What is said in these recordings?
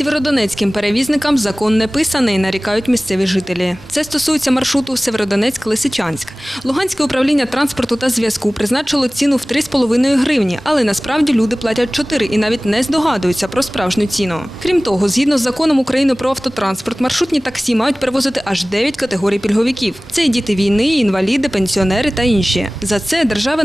Сєвєродонецьким перевізникам закон не писаний, нарікають місцеві жителі. Це стосується маршруту Северодонецьк-Лисичанськ. Луганське управління транспорту та зв'язку призначило ціну в 3,5 гривні, але насправді люди платять 4 і навіть не здогадуються про справжню ціну. Крім того, згідно з законом України про автотранспорт, маршрутні таксі мають перевозити аж 9 категорій пільговиків. Це і діти війни, інваліди, пенсіонери та інші. За це держава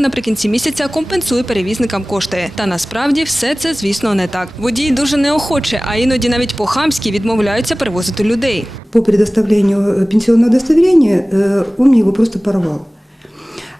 наприкінці місяця компенсує перевізникам кошти. Та насправді все це, звісно, не так. Водії дуже неохоче, а іноді навіть по-хамськи відмовляються перевозити людей. По предоставлению э, пенсионного удостоверения э, он мне его просто порвал.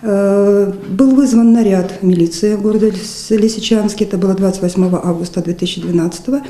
Э, Был вызван наряд милиции города Лис- Лисичанске, это было 28 августа 2012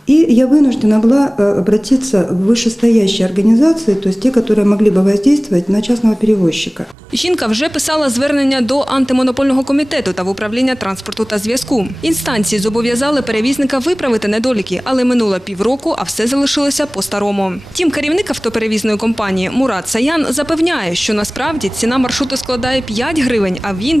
и я вынуждена была э, обратиться в вышестоящие организации, то есть те, которые могли бы воздействовать на частного перевозчика. Жінка вже писала звернення до антимонопольного комітету та в управління транспорту та зв'язку. Інстанції зобов'язали перевізника виправити недоліки, але минуло півроку, а все залишилося по-старому. Тім керівник автоперевізної компанії Мурат Саян запевняє, що насправді ціна маршруту складає 5 гривень, а він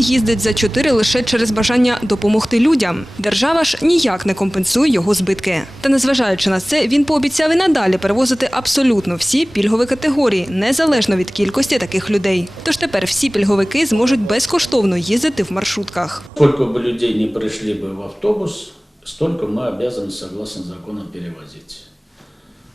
їздить за 4 лише через бажання допомогти людям. Держава ж ніяк не компенсує його збитки. Та незважаючи на це, він пообіцяв і надалі перевозити абсолютно всі пільгові категорії, незалежно від кількості таких людей. Тож тепер всі пільговики зможуть безкоштовно їздити в маршрутках. Сколько бы людей не пришли бы в автобус, столько мы обязаны, согласно закону, перевозить.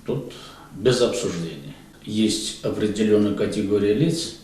Тут без обсуждений. Есть определенная категория лиц,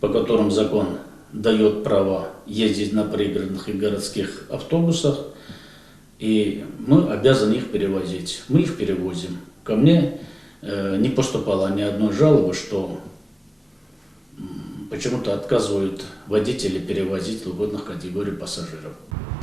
по которым закон дает право ездить на пригородных и городских автобусах, и мы обязаны их перевозить. Мы их перевозим. Ко мне э, не поступало ни одной жалобы, что м, почему-то отказывают водители перевозить льготных категорий пассажиров.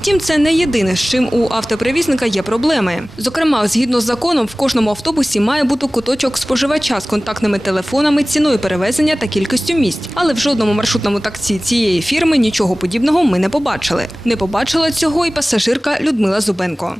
Втім, це не єдине, з чим у автоперевізника є проблеми. Зокрема, згідно з законом, в кожному автобусі має бути куточок споживача з контактними телефонами, ціною перевезення та кількістю місць. Але в жодному маршрутному таксі цієї фірми нічого подібного ми не побачили. Не побачила цього і пасажирка Людмила Зубенко.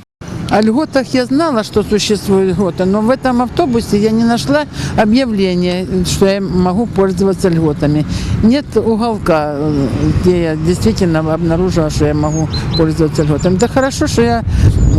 О льготах я знала, что существует льгота, но в этом автобусе я не нашла объявления, что я могу пользоваться льготами. Нет уголка, э, где я действительно обнаружила, что я могу пользоваться льготами. Да хорошо, что я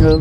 э,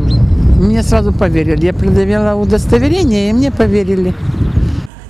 мне сразу поверили. Я предъявила удостоверение, и мне поверили.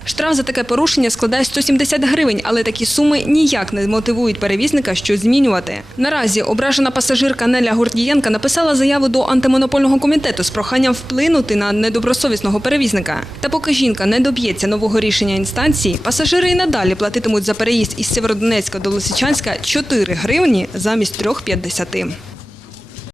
Штраф за таке порушення складає 170 гривень, але такі суми ніяк не мотивують перевізника щось змінювати. Наразі ображена пасажирка Неля Гордієнка написала заяву до антимонопольного комітету з проханням вплинути на недобросовісного перевізника. Та поки жінка не доб'ється нового рішення інстанції, пасажири і надалі платитимуть за переїзд із Сєвєродонецька до Лисичанська 4 гривні замість 3,50.